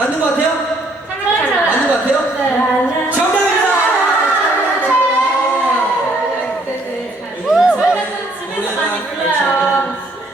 맞는 것 같아요? 맞는 것 같아요? 네.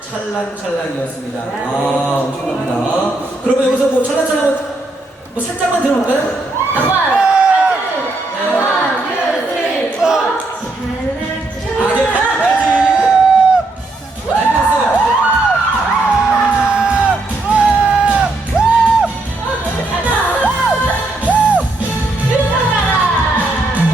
찰랑찰랑이었습니다. 아, 엄청납니다. 그러면 여기서 뭐 찰랑찰랑 뭐 살짝만 들어볼까요?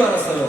줄 알았어요.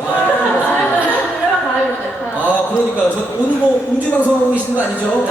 아, 그러니까요. 저 오늘 뭐 음주 방송이신 거 아니죠?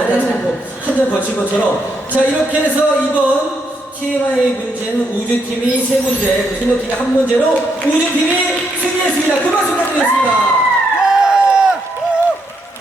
한잔 거친 것처럼. 자, 이렇게 해서 이번 TMI 문제는 우주팀이 세 문제, 그 신호팀이 한 문제로 우주팀이 승리했습니다. 그 박수 부탁드리겠습니다.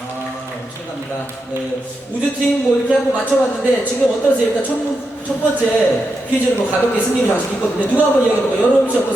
아, 엄청납니다. 네. 우주팀 뭐 이렇게 한번 맞춰봤는데 지금 어떠세요? 일단 첫, 문- 첫 번째 퀴즈는 뭐 가볍게 승리를 장식했거든요. 누가 한번 이야기해볼까요? 여러분 씨 어떠세요?